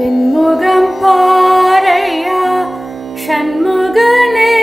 என்முகம் பாரையா சண்முகனே.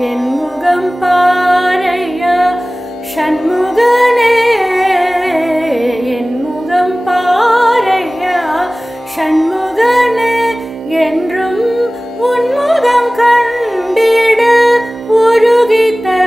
என் முகம் பாரையா சண்முகனே. என் பாரையா சண்முகனே. என்றும் உன்முகம் கண்டிட உருகித்த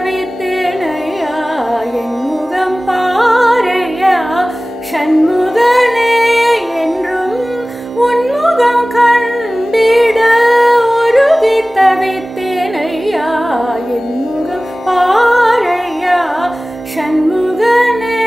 உன்முகம் கண்டிட உருகி தவித்தேனையா என் பாரையா சண்முகனே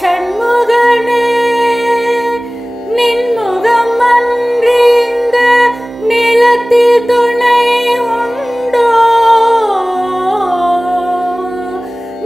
சண்முகனே நின்முகம் அன்றி இந்த நிலத்தில் துணை உண்டோ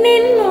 நின்முகம்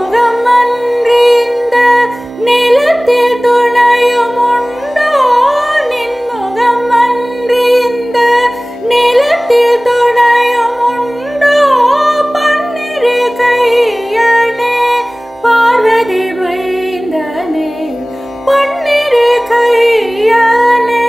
பன்னிரு கையனே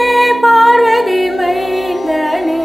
பார்வதி மைந்தனே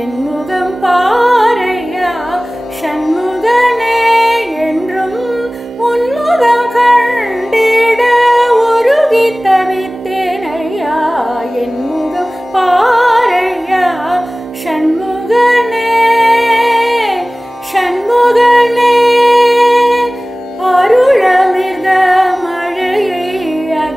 என் முகம் பாரையா சண்முகனே என்றும் உன்முகம் கண்டிட உருகி தவித்தேனையா என் முகம்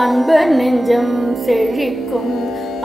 அன்பர் நெஞ்சம் செழிக்கும்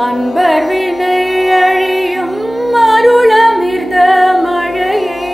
அன்பர் வினை அழியும் அருளமிர்த மழையை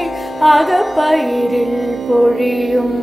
அகப்பயிரில் பொழியும்.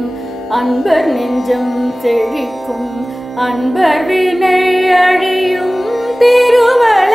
அன்பர் நெஞ்சம் செழிக்கும் அன்பர் வினை அழியும் திருவளர்